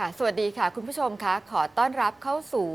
ค่ะ สวัสดีค่ะ คุณผู้ชมคะขอต้อนรับเข้าสู่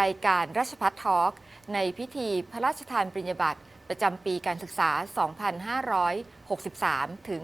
รายการราชพัฒทอล์กในพิธีพระราชทานปริญญาบัตรประจำปีการศึกษา 2563 ถึง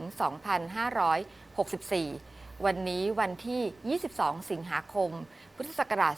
2564 วันนี้วันที่ 22 สิงหาคม พุทธศักราช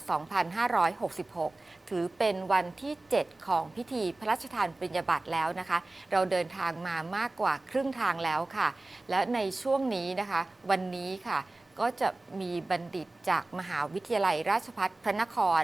2566 ถือเป็นวันที่ 7 ของพิธีพระราชทานปริญญาบัตรแล้วนะคะ เราเดินทางมามากกว่าครึ่งทางแล้วค่ะ และในช่วงนี้นะคะ วันนี้ค่ะ ก็จะมีบัณฑิตจากมหาวิทยาลัยราชภัฏพระนคร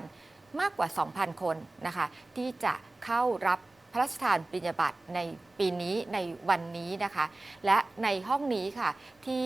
มากกว่า 2,000 คนนะคะที่จะเข้ารับพระราชทานปริญญาบัตรในปีนี้ในวันนี้นะคะ และในห้องนี้ค่ะที่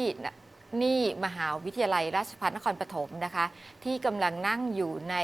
นี่มหาวิทยาลัยราชภัฏนครปฐมนะคะ ที่กำลังนั่งอยู่ใน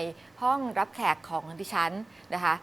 ห้องรับแขกของดิฉันนะคะ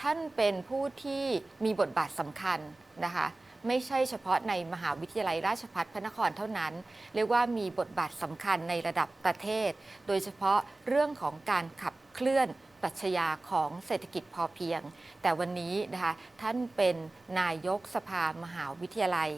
ท่านเป็นผู้ที่มีบทบาทสำคัญนะคะ ไม่ใช่เฉพาะในมหาวิทยาลัยราชภัฏพระนครเท่านั้น เรียกว่ามีบทบาทสำคัญในระดับประเทศ โดยเฉพาะเรื่องของการขับเคลื่อนปรัชญาของเศรษฐกิจพอเพียง แต่วันนี้นะคะท่านเป็นนายกสภามหาวิทยาลัย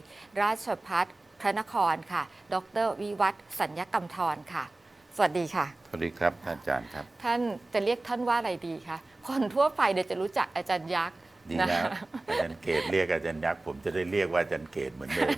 ราชภัฏพระนครค่ะ ดรวิวัฒน์สัญญกรรมทรค่ะ สวัสดีค่ะ สวัสดีครับท่านอาจารย์ครับ ท่านจะเรียกท่านว่าอะไรดีคะคนทั่วไปเดี๋ยวจะรู้จักอาจารย์ยักษ์ ดีนะแล้วคะอาจารย์เกตเรียกอาจารย์ยักษ์ผมจะได้เรียกว่าอาจารย์เกตเหมือนเดิม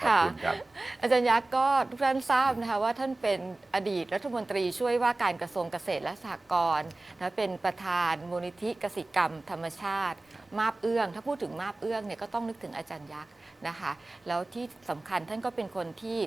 ขอบค่ะคุณครับ อาจารย์ยักษ์ก็ทุกท่านทราบนะคะว่าท่านเป็นอดีตรัฐมนตรีช่วยว่าการกระทรวงเกษตรและสหกรณ์นะเป็นประธานมูลนิธิกสิกรรม ธรรมชาติ มาบเอื้อง ถ้าพูดถึงมาบเอื้องเนี่ยก็ต้องนึกถึงอาจารย์ยักษ์นะคะ แล้วที่สำคัญท่านก็เป็นคนที่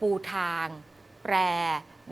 ปูทางแปร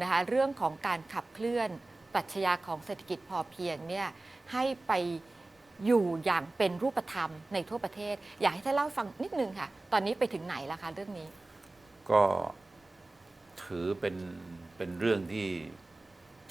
นะคะเรื่องของการขับเคลื่อนปรัชญาของเศรษฐกิจพอเพียงเนี่ยให้ไป อยู่อย่างเป็นรูปธรรมในทั่วประเทศ อยากให้ท่านเล่าให้ฟังนิดนึงค่ะ ตอนนี้ไปถึงไหนแล้วคะเรื่องนี้ ก็ถือเป็นเป็นเรื่องที่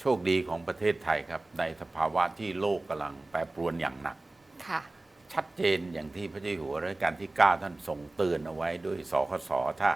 โชคดีของประเทศไทยครับ ในสภาวะที่โลกกำลังแปรปรวนอย่างหนัก ค่ะ ชัดเจนอย่างที่พระเจ้าอยู่หัวรัชกาลที่ 9 ท่านทรงเตือนเอาไว้ด้วยสคสถ้า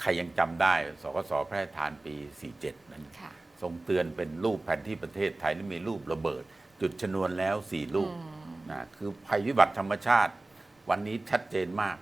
ใครยังจำได้สคสพระราชทานปี 47 นั้น ค่ะ ทรงเตือนเป็นรูปแผนที่ประเทศไทยและมีรูประเบิด จุดชนวนแล้วสี่ลูก นะคือภัยพิบัติธรรมชาติ วันนี้ชัดเจนมาก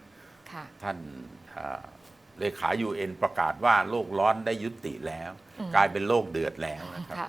ค่ะท่านเอ่อเลขายูเอ็นประกาศว่าโลกร้อนได้ยุติแล้วอืมกลายเป็นโลกเดือดแล้วนะครับค่ะ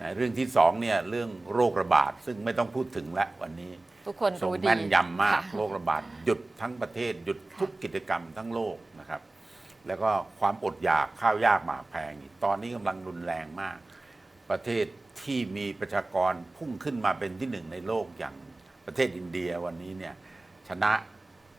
นะเรื่องที่สองเนี่ยเรื่องโรคระบาดซึ่งไม่ต้องพูดถึงแล้ววันนี้ ทุกคนทรงรู้ดีแม่นยำมากค่ะโรคระบาดหยุดทั้งประเทศหยุดค่ะทุกกิจกรรมทั้งโลกนะครับ แล้วก็ความอดอยากข้าวยากหมากแพงอีกตอนนี้กำลังรุนแรงมาก ประเทศที่มีประชากรพุ่งขึ้นมาเป็นที่หนึ่งในโลกอย่าง ประเทศอินเดียวันนี้เนี่ยชนะ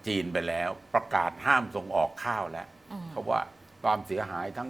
จีนไปแล้วประกาศห้ามส่งออกข้าวแล้วอืมเพราะว่าความเสียหายทั้ง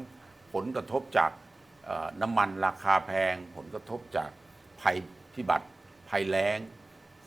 ผลกระทบจากเอ่อน้ำมันราคาแพง ผลกระทบจากภัยพิบัติภัยแล้ง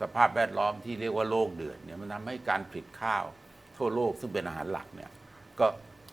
สภาพแวดล้อมที่เรียกว่าโลกเดือดเนี่ยมันทำให้การผลิตข้าว ทั่วโลกซึ่งเป็นอาหารหลักเนี่ยก็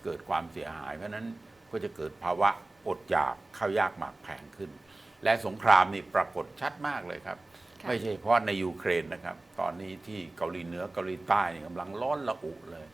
เกิดความเสียหาย เพราะฉะนั้นก็จะเกิดภาวะอดอยากข้าวยากหมากแพงขึ้น และสงครามนี่ปรากฏชัดมากเลยครับค่ะ ไม่ใช่เฉพาะในยูเครนนะครับ ตอนนี้ที่เกาหลีเหนือเกาหลีใต้นี่กำลังร้อนระอุเลย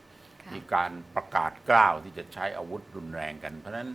ค่ะ มีการประกาศกล้าวที่จะใช้อาวุธรุนแรงกัน เพราะฉะนั้น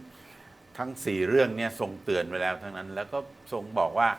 ทั้งสี่เรื่องเนี้ทรงเตือนไว้แล้วทั้งนั้น แล้วก็ทรงบอกว่า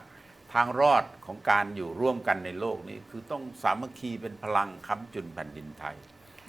ทางรอดของการอยู่ร่วมกันในโลกนี้คือต้องสามัคคีเป็นพลังค้ำจุนแผ่นดินไทย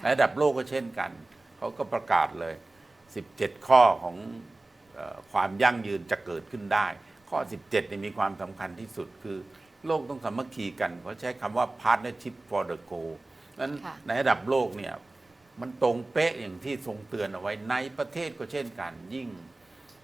ในระดับโลกก็เช่นกัน เขาก็ประกาศเลย 17 ข้อของเออความยั่งยืนจะเกิดขึ้นได้ ข้อ 17เนี่ยมีความสำคัญที่สุดคือ โลกต้องสามัคคีกันเขาใช้คำว่า partnership for the goal นั้นค่ะในระดับโลกเนี่ยมันตรงเป๊ะอย่างที่ทรงเตือนเอาไว้ในประเทศก็เช่นกันยิ่ง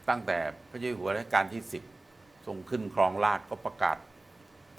ตั้งแต่พระเจ้าอยู่หัวรัชกาลที่ 10 ทรงขึ้นครองราชย์ก็ประกาศ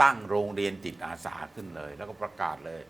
ตั้งโรงเรียนจิตอาสาขึ้นเลย แล้วก็ประกาศเลย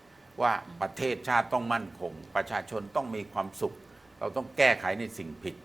ว่าประเทศชาติต้องมั่นคง ประชาชนต้องมีความสุข เราต้องแก้ไขในสิ่งผิด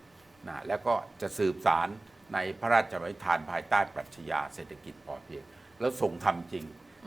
นะแล้วก็จะสืบสารในพระราชบัญญัติฐานภายใต้ปรัชญาเศรษฐกิจพอเพียง แล้วส่งทำจริง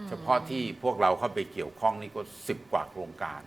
เฉพาะที่พวกเราเข้าไปเกี่ยวข้องนี่ก็สิบกว่าโครงการ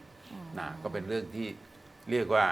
นะก็เป็นเรื่องที่เรียกว่า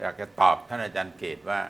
อยากจะตอบท่านอาจารย์เกตว่า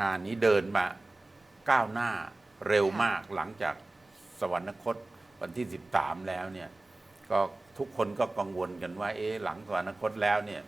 งานนี้เดินมาก้าวหน้าเร็วมากหลังจากสวรรคตวันที่ 13 แล้วเนี่ยก็ทุกคนก็กังวลกันว่าเอ๊ะหลังสวรรคตแล้วเนี่ย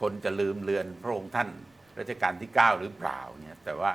คนจะลืมเลือนพระองค์ท่านรัชกาลที่ 9 หรือเปล่าเนี่ยแต่ว่า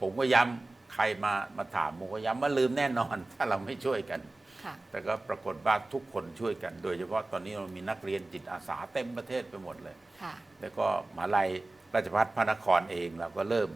ผมก็ย้ำ ใครมามาถามผมก็ย้ำว่าลืมแน่นอน ถ้าเราไม่ช่วยกัน ค่ะ แต่ก็ปรากฏว่าทุกคนช่วยกัน โดยเฉพาะตอนนี้เรามีนักเรียนจิตอาสาเต็มประเทศไปหมดเลย ค่ะ แล้วก็มหาลัยราชภัฏพระนครเองเราก็เริ่ม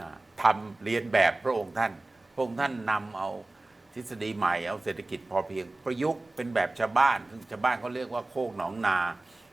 นะทำเรียนแบบพระองค์ท่าน พระองค์ท่านนำเอาทฤษฎีใหม่เอาเศรษฐกิจพอเพียงประยุกต์เป็นแบบชาวบ้านซึ่งชาวบ้านเขาเรียกว่าโคกหนองนา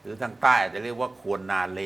หรือทางใต้อาจจะเรียกว่าควนนาเล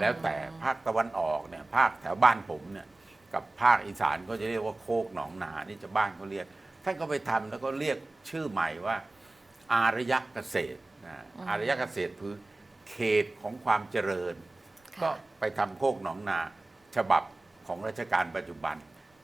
แล้วแต่ภาคตะวันออกเนี่ยภาคแถวบ้านผมเนี่ย กับภาคอีสานก็จะเรียกว่าโคกหนองนานี่ชาวบ้านเขาเรียก ท่านก็ไปทำแล้วก็เรียกชื่อใหม่ว่า อารยเกษตรนะอารยเกษตรคือเขตของความเจริญค่ะก็ไปทำโคกหนองนาฉบับของรัชกาลปัจจุบัน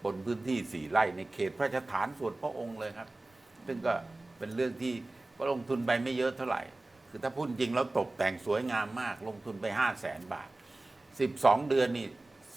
บนพื้นที่สี่ไร่ในเขตพระราชฐานส่วนพระองค์เลยครับ ซึ่งก็เป็นเรื่องที่ก็ลงทุนไปไม่เยอะเท่าไหร่ คือถ้าพูดจริงแล้วตกแต่งสวยงามมาก ลงทุนไปห้าแสนบาท 12 เดือนนี่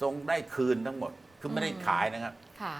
ทรงได้คืนทั้งหมด คือไม่ได้ขายนะครับ ค่ะ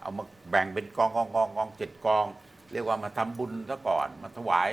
เอามาแบ่งเป็นกองกองกองกองเจ็ดกอง เรียกว่ามาทำบุญซะก่อน มาถวาย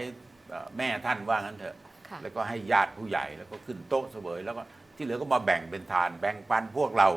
เอ่อแม่ท่านว่างั้นเถอะ ค่ะ แล้วก็ให้ญาติผู้ใหญ่แล้วก็ขึ้นโต๊ะเสวยแล้วก็ที่เหลือก็มาแบ่งเป็นทาน แบ่งปันพวกเรา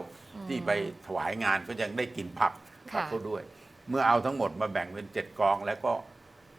ที่ไปถวายงานก็ยังได้กินผักค่ะกับเขาด้วย เมื่อเอาทั้งหมดมาแบ่งเป็นเจ็ดกอง แล้วก็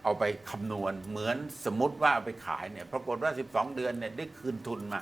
เอาไปคำนวณเหมือนสมมติว่าเอาไปขายเนี่ยปรากฏว่า 12 เดือนเนี่ยได้คืนทุนมา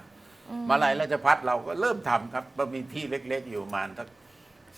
มาลัยราชพัฒเราก็เริ่มทำครับเรามีที่เล็ก ๆ อยู่ประมาณสัก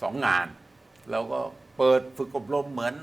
สองงานเราก็เปิดฝึกอบรมเหมือน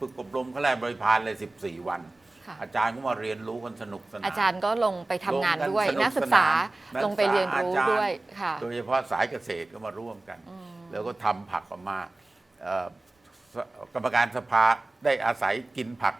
ฝึกอบรมเขาแรกบริพารเลย 14 วัน ค่ะอาจารย์ก็มาเรียนรู้กันสนุกสนาน อาจารย์ก็ลงไปทำงานลงกันด้วยสนุกนักศึกษาสนานลงไปเรียนรู้นักศึกษาอาจารย์ ด้วยค่ะ โดยเฉพาะสายเกษตรก็มาร่วมกันแล้วก็ทำผักออกมาเอ่อสกรรมการสภาได้อาศัยกินผัก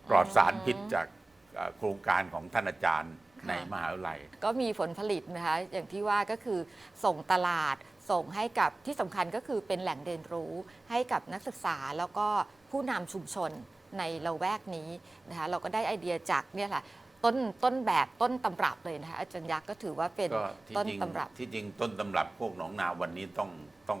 ปลอดสารพิษจากเอ่อโครงการของท่านอาจารย์ค่ะในมหาวิทยาลัย ก็มีผลผลิตนะคะ อย่างที่ว่าก็คือส่งตลาด ส่งให้กับที่สำคัญก็คือเป็นแหล่งเรียนรู้ให้กับนักศึกษาแล้วก็ผู้นำชุมชนในละแวกนี้นะคะเราก็ได้ไอเดียจากเนี่ยแหละต้นต้นแบบต้นตำรับเลยนะคะอาจารย์ยักษ์ก็ถือว่าเป็นก็ที่ต้นจริงตำรับ ที่จริงต้นตำรับพวกหนองนาวันนี้ต้องต้อง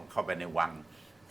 เข้าไปในวัง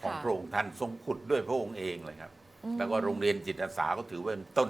ของค่ะ พระองค์ท่านทรงขุดด้วยพระองค์เองเลยครับ แล้วก็โรงเรียนจิตอาสาก็ถือว่าเป็นต้น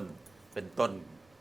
เป็นต้น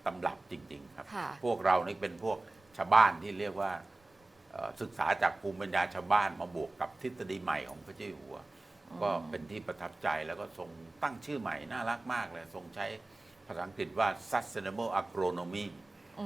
ตำรับจริง ๆ ครับ ค่ะ พวกเรานี่เป็นพวกชาวบ้านที่เรียกว่าเอ่อ ศึกษาจากภูมิปัญญาชาวบ้านมาบวกกับทฤษฎีใหม่ของพระเจ้าอยู่หัว ก็เป็นที่ประทับใจแล้วก็ทรงตั้งชื่อใหม่น่ารักมากเลย ทรงใช้ภาษาอังกฤษว่า sustainable agronomy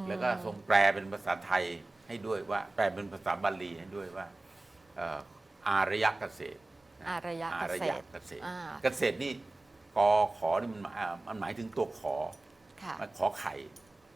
แล้วก็ทรงแปลเป็นภาษาไทยให้ด้วยว่า แปลเป็นภาษาบาลีให้ด้วยว่าเอ่ออารยเกษตรนะอารยเกษตรอารยเกษตรอ่าเกษตรนี่กอขอนี่มันหมายอ่ามันหมายถึงตัวขอค่ะมันขอไข่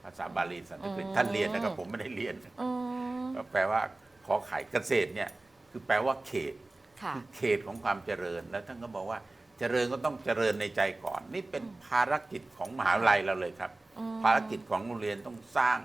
ภาษาบาลีสันสกฤตอืมท่านเรียนนะครับผมไม่ได้เรียนอืม ก็แปลว่าขอไข่เกษตรเนี่ยคือแปลว่าเขตค่ะคือเขตของความเจริญแล้วท่านก็บอกว่าเจริญก็ต้องเจริญในใจก่อน นี่เป็นภารกิจของมหาวิทยาลัยเราเลยครับอืมภารกิจของโรงเรียนต้องสร้าง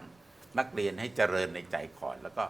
นักเรียนให้เจริญในใจก่อน แล้วก็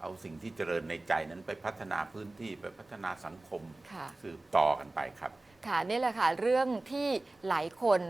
เอาสิ่งที่เจริญในใจนั้นไปพัฒนาพื้นที่ไปพัฒนาสังคมค่ะสืบต่อกันไปครับ ค่ะนี่แหละค่ะเรื่องที่หลายคน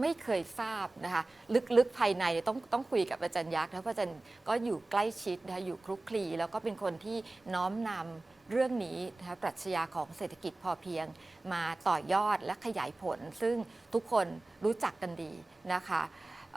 ไม่เคยทราบนะคะ ลึกๆภายในต้องต้องคุยกับอาจารย์ยักษ์นะเพราะอาจารย์ก็อยู่ใกล้ชิดนะคะอยู่คลุกคลี แล้วก็เป็นคนที่น้อมนำเรื่องนี้นะคะปรัชญาของเศรษฐกิจพอเพียง มาต่อยอดและขยายผล ซึ่งทุกคนรู้จักกันดีนะคะ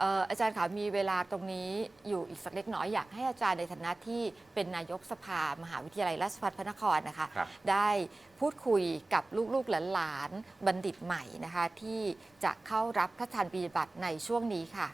เอ่ออาจารย์คะมีเวลาตรงนี้อยู่อีกสักเล็กน้อยอยากให้อาจารย์ในฐานะที่เป็นนายกสภามหาวิทยาลัยราชภัฏพระนครนะคะ ครับ ได้พูดคุยกับลูกๆหลานๆบัณฑิตใหม่นะคะ ที่จะเข้ารับพระทานปฏิบัติในช่วงนี้ค่ะ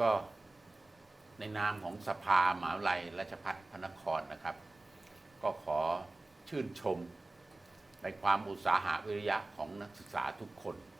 ก็ในนามของสภามหาวิทยาลัยราชภัฏพระนครนะครับ ก็ขอชื่นชม ในความอุตสาหะวิริยะของนักศึกษาทุกคนนะ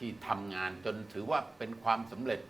ที่ทำงานจนถือว่าเป็นความสำเร็จ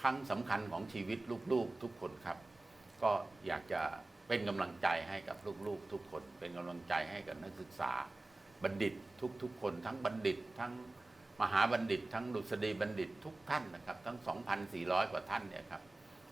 ครั้งสำคัญของชีวิตลูกๆทุกคนครับ ก็อยากจะเป็นกำลังใจให้กับลูกๆ ทุกคน เป็นกำลังใจให้กับนักศึกษา บัณฑิตทุกๆ คน ทั้งบัณฑิต ทั้งมหาบัณฑิต ทั้งดุษฎีบัณฑิตทุกท่านนะครับ ทั้ง 2,400 กว่าท่านเนี่ยครับ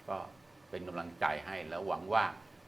ก็เป็นกำลังใจให้แล้วหวังว่า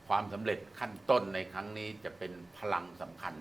ความสำเร็จขั้นต้นในครั้งนี้จะเป็นพลังสำคัญ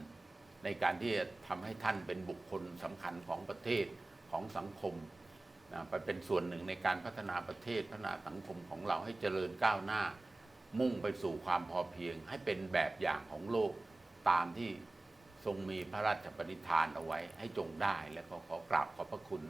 ในการที่จะทำให้ท่านเป็นบุคคลสำคัญของประเทศ ของสังคมนะไปเป็นส่วนหนึ่งในการพัฒนาประเทศพัฒนาสังคมของเราให้เจริญก้าวหน้า มุ่งไปสู่ความพอเพียง ให้เป็นแบบอย่างของโลกตามที่ทรงมีพระราชปณิธานเอาไว้ให้จงได้และก็ขอกราบขอบพระคุณ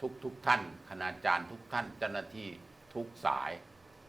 ทุกทุกท่าน คณาจารย์ทุกท่านเจ้าหน้าที่ทุกสาย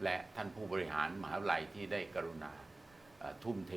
และท่านผู้บริหารมหาวิทยาลัยที่ได้กรุณาทุ่มเท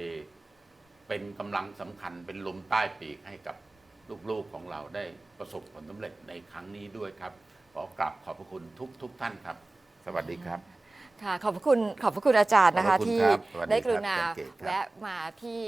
เป็นกำลังสำคัญเป็นลมใต้ปีกให้กับ ลูกๆของเราได้ประสบผลสำเร็จในครั้งนี้ด้วยครับ ขอกราบขอบพระคุณทุกทุกท่านครับ สวัสดีครับ ค่ะขอบพระคุณขอบพระคุณอาจารย์นะคะขอบพระคุณที่ครับสวัสดีครับได้กรุณาอาจารย์เกตครับ แวะมาที่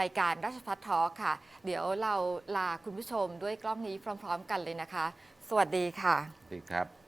รายการราชพัฒทอค่ะ เดี๋ยวเราลาคุณผู้ชมด้วยกล้องนี้พร้อม ๆ กันเลยนะคะ สวัสดีค่ะ สวัสดีครับ